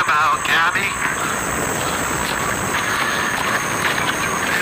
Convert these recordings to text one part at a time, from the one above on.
about Gabby?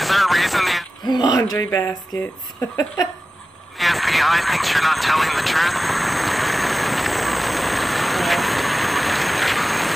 Is there a reason the, Laundry baskets. the FBI thinks you're not telling the truth?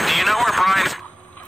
Do you know where Brian's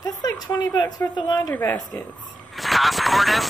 That's like 20 bucks worth of laundry baskets. passport is?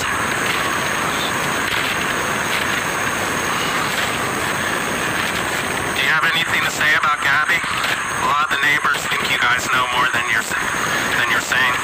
Do you have anything to say about Gabby? A lot of the neighbors think you guys know more than you're than you're saying.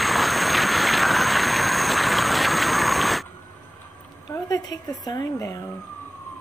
Why would they take the sign down?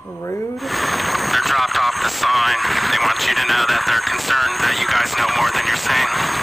Rude. They're dropped off the sign. They want you to know that they're concerned that you guys know more than you're saying.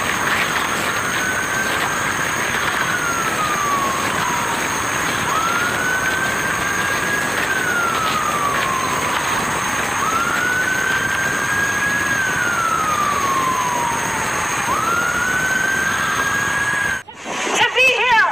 to be here.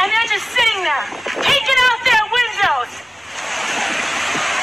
And they're just sitting there, peeking out their windows.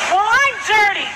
Well, I'm dirty.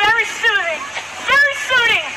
Very soothing. Very soothing.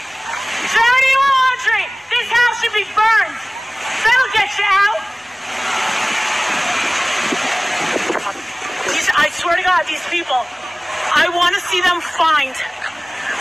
Dirty laundry. This house should be burned. That'll get you out. These, I swear to God, these people, I want to see them fined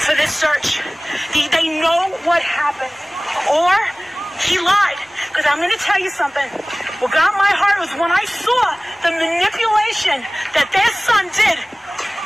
for this search. They, they know what happened. Or he lied. Because I'm going to tell you something. What got my heart was when I saw the manipulation that their son did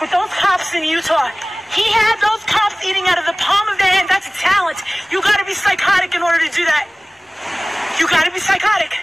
with those cops in Utah. He had those cops eating out of the palm of their hand. That's a talent. You got to be psychotic in order to do that. You got to be psychotic.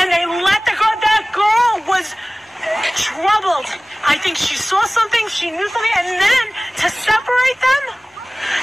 And they let the girl, that girl was. I think she saw something, she knew something, and then to separate them?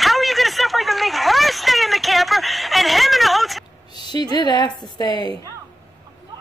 How are you going to separate them? Make her stay in the camper and him in a hotel? She did ask to stay. No,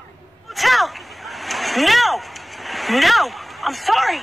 hotel. No, no, I'm sorry.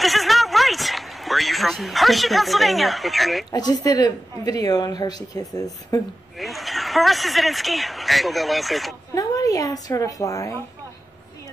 This is not right. Where are you from? Hershey, Pennsylvania. What's? I just did a video on Hershey Kisses. Marissa Zadinsky. Spell that last name Nobody asked her to fly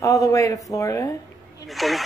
all the way to Florida. For me.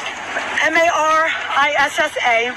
M A R I S S A.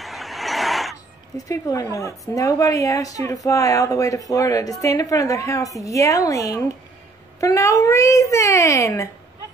These people are nuts. Nobody asked you to fly all the way to Florida to stand in front of their house yelling for no reason.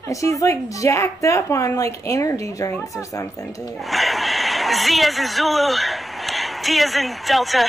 And she's like jacked up on like energy drinks or something too. Z as in Zulu, D as in Delta,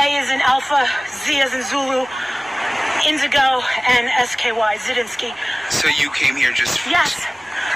A as in Alpha, Z as in Zulu, Indigo, and SKY, Zadinsky. So you came here just Yes.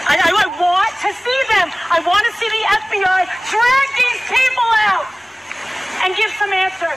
I, I, I want to see them. I want to see the FBI drag these people out and give some answers.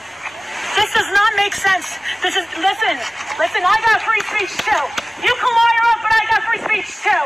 This does not make sense. This is, listen, listen, I got free speech too. You can wire up, but I got free speech too.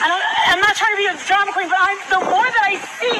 I I'm not trying to be a drama queen, but I'm, the more that I see,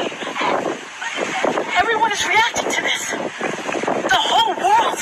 everyone is reacting to this. The whole world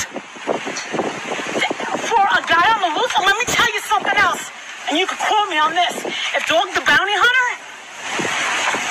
for a guy on the loose. Let me tell you something else, and you can quote me on this. If Dog the Bounty Hunter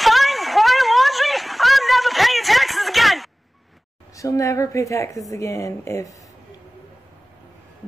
finds Brian Laundrie, I'm never paying taxes again. She'll never pay taxes again if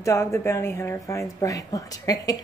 Dog the Bounty Hunter finds Brian Laundrie.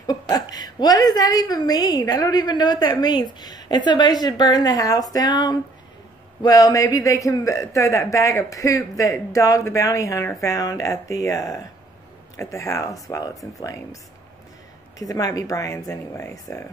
what does that even mean? I don't even know what that means. And somebody should burn the house down. Well, maybe they can throw that bag of poop that Dog the Bounty Hunter found at the uh, at the house while it's in flames, because it might be Brian's anyway. So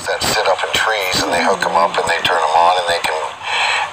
that sit up in trees and they hook them up and they turn them on and they can.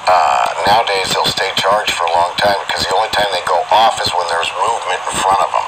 Uh, nowadays they'll stay charged for a long time because the only time they go off is when there's movement in front of them,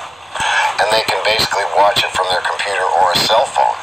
and they can basically watch it from their computer or a cell phone.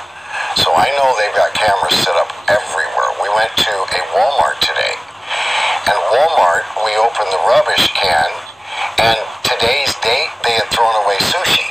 So I know they've got cameras set up everywhere. We went to a Walmart today, and Walmart we opened the rubbish can, and today's date they had thrown away sushi,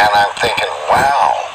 and I'm thinking, wow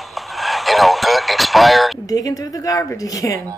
you know, good expired. digging through the garbage again.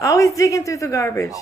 Always digging through the garbage.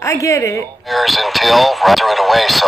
I get it. Years until right threw it away. So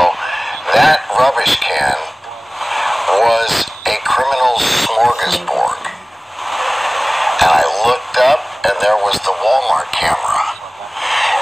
that rubbish can was a criminal smorgasbord. And I looked up, and there was the Walmart camera.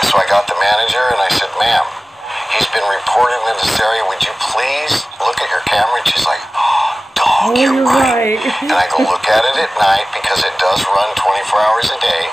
So I got the manager, and I said, "Ma'am, he's been reported in this area. Would you please look at your camera?" And she's like, "Oh, you're you're right." right. and I go look at it at night because it does run 24 hours a day.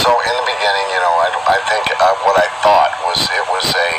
So in the beginning, you know, I, I think uh, what I thought was it was a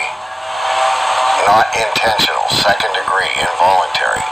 not intentional, second degree, involuntary.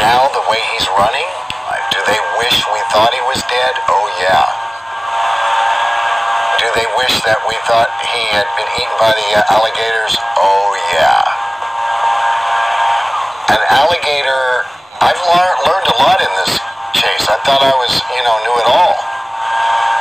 Now the way he's running, do they wish we thought he was dead? Oh yeah. Do they wish that we thought he had been eaten by the uh, alligators? Oh yeah. An alligator. I've lear- learned a lot in this chase. I thought I was, you know, knew it all.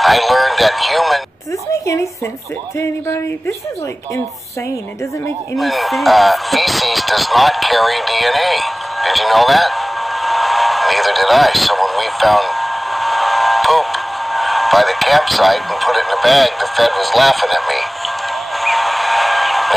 I learned that human Does this make any sense to, to anybody? This is like insane. It doesn't make any human sense. uh, feces does not carry DNA. Did you know that? Neither did I. So when we found poop by the campsite and put it in a bag, the Fed was laughing at me.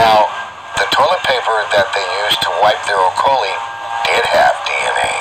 Now, the toilet paper that they used to wipe their E. did have DNA.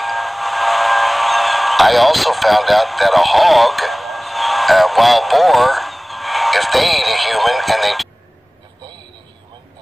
I also found out that a hog, uh, a wild boar, if they eat a human and they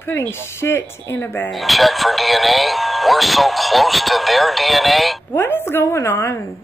Putting shit in a bag. check for DNA, we're so close to their DNA. What is going on?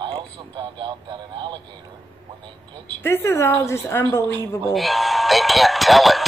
I also found out that an alligator, when they get you, This is all just unbelievable. they can't tell it.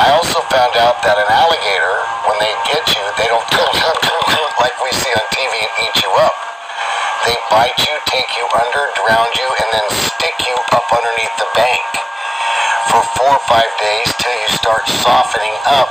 I also found out that an alligator, they get you, they don't like we see on TV and eat you up. They bite you, take you under, drown you, and then stick you up underneath the bank for four or five days till you start softening up,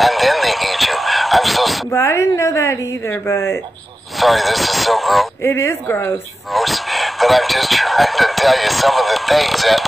and then they eat you. I'm so But I didn't know that either, but sorry. This is so gross. it is gross. gross, but I'm just trying to tell you some of the things that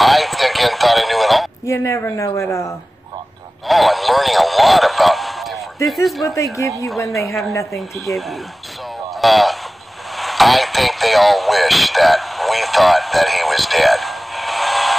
I again thought I knew it all. You never know it all. Oh, I'm learning a lot about. This is what they give you when they have nothing to give you. So, uh, I think they all wish that we thought that he was dead.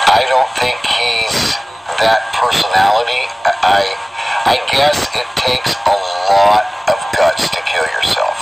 I don't think he's that personality. I, I guess it takes a lot of guts to kill yourself.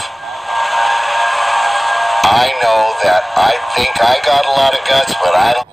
I know that I think I got a lot of guts, but I don't.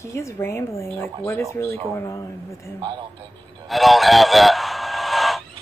He is rambling. Like, what is really going on with him? I don't think he does. I don't have that.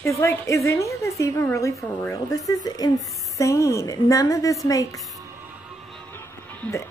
It's like, is any of this even really for real? This is insane. None of this makes.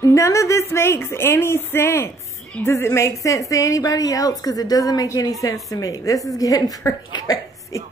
None of this makes any sense. Does it make sense to anybody else? Because it doesn't make any sense to me. This is getting pretty crazy.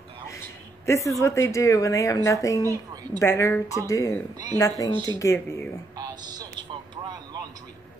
This is what they do when they have nothing better to do, nothing to give you.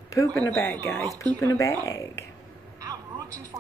Poop in a bag, guys. Poop in a bag.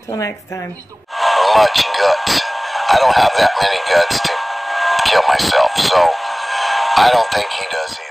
Till next time. Much guts. I don't have that many guts to kill myself, so I don't think he does either.